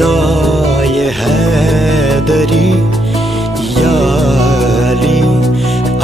जुदा ये हैदरी या अली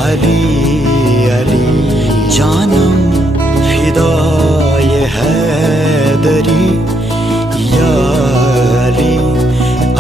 अली अली। जानम फिदा ये हैदरी या अली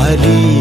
अली।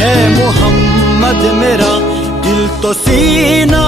है मोहम्मद मेरा दिल तो सीना